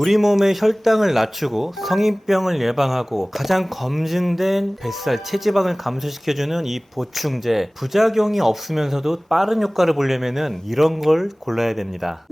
우리 몸의 혈당을 낮추고 성인병을 예방하고 가장 검증된 뱃살 체지방을 감소시켜주는 이 보충제 부작용이 없으면서도 빠른 효과를 보려면은 이런 걸 골라야 됩니다.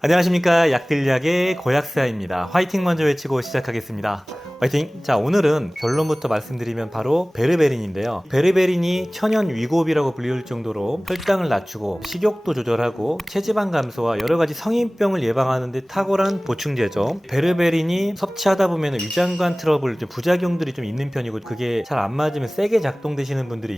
안녕하십니까 약들약의 고약사입니다. 화이팅 먼저 외치고 시작하겠습니다. 화이팅! 자 오늘은 결론부터 말씀드리면 바로 베르베린인데요. 베르베린이 천연 위고비라고 불릴 정도로 혈당을 낮추고 식욕도 조절하고 체지방 감소와 여러 가지 성인병을 예방하는 데 탁월한 보충제죠. 베르베린이 섭취하다 보면 위장관 트러블, 부작용들이 좀 있는 편이고 그게 잘 안 맞으면 세게 작동되시는 분들이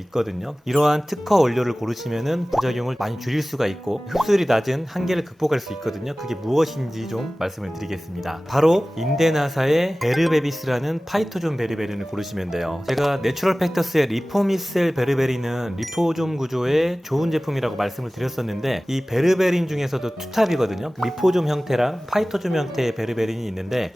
있거든요. 이러한 특허 원료를 고르시면은 부작용을 많이 줄일 수가 있고 흡수율이 낮은 한계를 극복할 수 있거든요. 그게 무엇인지 좀 말씀을 드리겠습니다. 바로 인데나사의 베르베비스 라는 파이토존 베르베린을 고르시면 돼요. 제가 내추럴 팩터스의 리포미셀 베르베린은 리포존 구조의 좋은 제품이라고 말씀을 드렸었는데 이 베르베린 중에서도 투탑이거든요. 리포존 형태랑 파이토존 형태의 베르베린이 있는데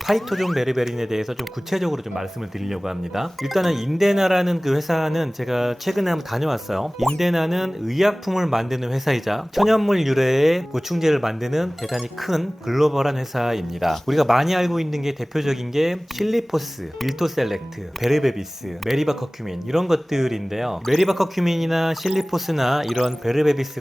파이토존 베르베린에 대해서 좀 구체적으로 좀 말씀을 드리려고 합니다. 일단은 인데나라는 그 회사는 제가 최근에 한번 다녀왔어요. 인데나는 의약품을 만드는 회사이자 천연물 유래의 보충제를 만드는 대단히 큰 글로벌한 회사입니다. 우리가 많이 알고 있는 게 대표적인 게 실리포스, 일토셀렉트, 베르베비스, 메리바커큐민 이런 것들인데요. 메리바커큐민이나 실리포스나 이런 베르베비스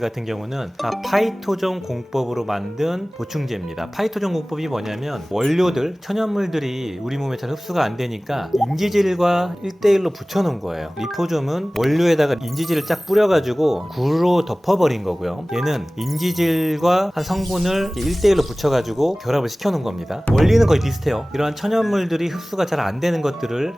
같은 경우는 다 파이토존 공법으로 만든 보충제입니다. 파이토존 공법이 뭐냐면 원료들, 천연물들이 우리 몸에 잘 흡수가 안 되니까 인지질과 1대1로 붙여놓은 거예요. 리포좀은 원료에다가 인지질을 쫙 뿌려가지고 구로 덮어버린 거고요. 얘는 인지질과 한 성분을 1대1로 붙여가지고 결합을 시켜놓은 겁니다. 원리는 거의 비슷해요. 이러한 천연물들이 흡수가 잘안 되는 것들을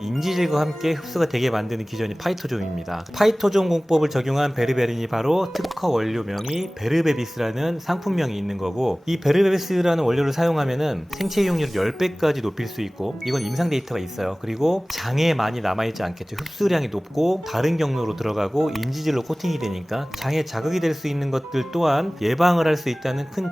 인지질과 함께 흡수가 되게 만드는 기전이 파이토존입니다. 파이토존 공법을 적용한 베르베린이 바로 특허 원료명이 베르베비스라는 상품명이 있는 거고 이 베르베비스라는 원료를 사용하면은 생체 이용률을 10배까지 높일 수 있고 이건 임상 데이터가 있어요. 그리고 장에 많이 남아있지 않겠죠. 흡수량이 높고 다른 경로로 들어가고 인지질로 코팅이 되니까 장에 자극이 될 수 있는 것들 또한 예방을 할 수 있다는 큰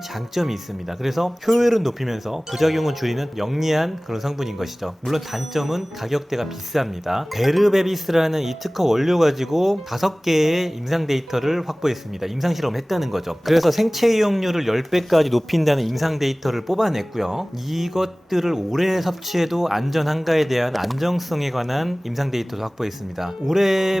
장점이 있습니다. 그래서 효율은 높이면서 부작용은 줄이는 영리한 그런 성분인 것이죠. 물론 단 점은 가격대가 비쌉니다. 베르베비스라는 이 특허 원료 가지고 다섯 개의 임상 데이터를 확보했습니다. 임상 실험을 했다는 거죠. 그래서 생체 이용률을 10배까지 높인다는 임상 데이터를 뽑아냈고요. 이것들을 오래 섭취해도 안전한가에 대한 안정성에 관한 임상 데이터도 확보했습니다. 오래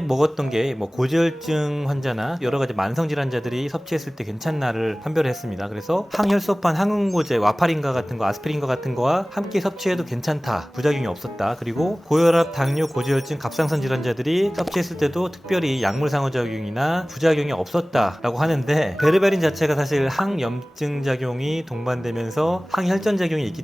먹었던 게 뭐 고지혈증 환자나 여러 가지 만성 질환자들이 섭취했을 때 괜찮나를 판별을 했습니다. 그래서 항혈소판 항응고제, 와파린과 같은 거, 아스피린과 같은 거와 함께 섭취해도 괜찮다. 부작용이 없었다. 그리고 고혈압, 당뇨, 고지혈증, 갑상선 질환자들이 섭취했을 때도 특별히 약물 상호 작용이나 부작용이 없었다라고 하는데 베르베린 자체가 사실 항염증 작용이 동반되면서 항혈전 작용이 있기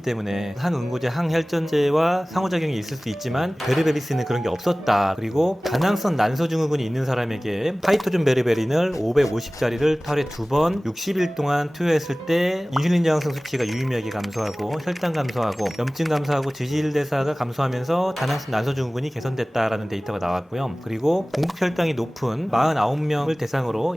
때문에 항응고제, 항혈전제와 상호 작용이 있을 수 있지만 베르베비스는 그런 게 없었다. 그리고 다낭성 난소 증후군이 있는 사람에게 파이토존 베르베린을 550짜리를 하루에 두 번 60일 동안 투여했을 때 인슐린 저항성 수치가 유의미하게 감소하고 혈당 감소하고 염증 감소하고 지질 대사가 감소 하면서 다낭성 난소 증후군이 개선됐다라는 데이터가 나왔고요. 그리고 공복 혈당이 높은 49명을 대상으로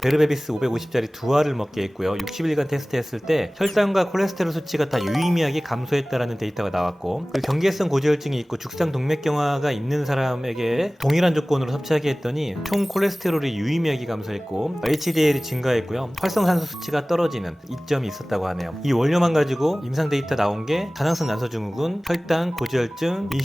베르베비스 550짜리 두 알을 먹게 했고요. 60일간 테스트했을 때 혈당과 콜레스테롤 수치가 다 유의미하게 감소했다라는 데이터가 나왔고 그리고 경계성 고지혈증이 있고 죽상 동맥경화가 있는 사람에게 동일한 조건으로 섭취하게 했더니 총 콜레스테롤이 유의미하게 감소했고 HDL이 증가했고요. 활성산소 수치가 떨어지는 이점이 있었다고 하네요. 이 원료만 가지고 임상 데이터 나온 게 다낭성 난소 증후군, 혈당, 고지혈증, 인슐린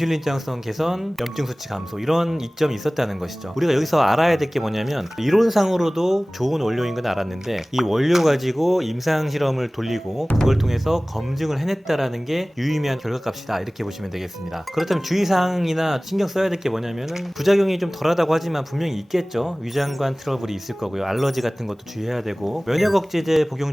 저항성 개선, 염증 수치 감소 이런 이점이 있었다는 것이죠. 우리가 여기서 알아야 될 게 뭐냐면 이론상으로도 좋은 원료인 건 알았는데 이 원료 가지고 임상 실험을 돌리고 그걸 통해서 검증을 해냈다라는 게 유의미한 결과값이다 이렇게 보시면 되겠습니다. 그렇다면 주의사항이나 신경 써야 될 게 뭐냐면은 부작용이 좀 덜하다고 하지만 분명히 있겠죠. 위장관 트러블이 있을 거고요. 알러지 같은 것도 주의해야 되고 면역 억제제 복용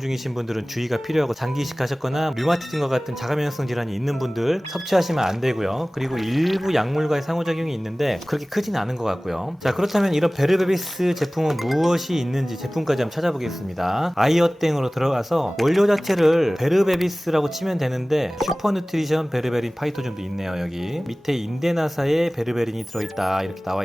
중이신 분들은 주의가 필요하고 장기 이식하셨거나 류마티즘과 같은 자가면역성 질환이 있는 분들 섭취하시면 안 되고요. 그리고 일부 약물과의 상호작용이 있는데 그렇게 크진 않은 것 같고요. 자 그렇다면 이런 베르베비스 제품은 무엇이 있는지 제품까지 한번 찾아보겠습니다. 아이어땡으로 들어가서 원료 자체를 베르베비스라고 치면 되는데 슈퍼누트리션 베르베린 파이토존도 있네요 여기 밑에 인데나사에 베르베린이 들어있다 이렇게 나와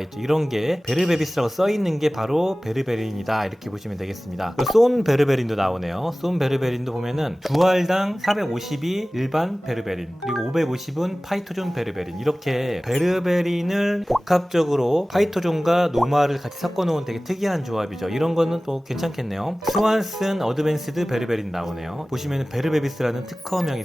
있죠. 이런 게 베르베비스라고 써 있는 게 바로 베르베린이다 이렇게 보시면 되겠습니다. 그리고 쏜 베르베린도 나오네요. 쏜 베르베린도 보면은 두 알당 450이 일반 베르베린 그리고 550은 파이토존 베르베린 베르베린 이렇게 베르베린을 복합적으로 파이토존과 노마를 같이 섞어 놓은 되게 특이한 조합이죠. 이런 거는 또 괜찮겠네요. 스완슨 어드밴스드 베르베린 나오네요. 보시면 베르베비스라는 특허명이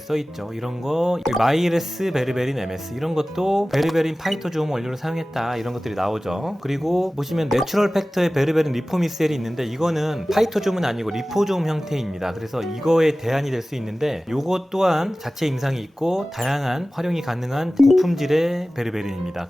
써있죠. 이런 거 마이레스 베르베린 MS 이런 것도 베르베린 파이토존 원료를 사용했다 이런 것들이 나오죠. 그리고 보시면 내추럴 팩터의 베르베린 리포미셀이 있는데 이거는 파이토존은 아니고 리포존 형태입니다. 그래서 이거에 대안이 될 수 있는데 요거 또한 자체 임상이 있고 다양한 활용이 가능한 고품 질의 베르베린입니다.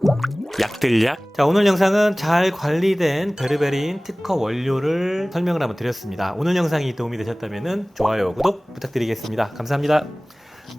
약들약 자 오늘 영상은 잘 관리된 베르베린 특허 원료를 설명을 한번 드렸습니다. 오늘 영상이 도움이 되셨다면 좋아요, 구독 부탁드리겠습니다. 감사합니다.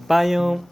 빠이용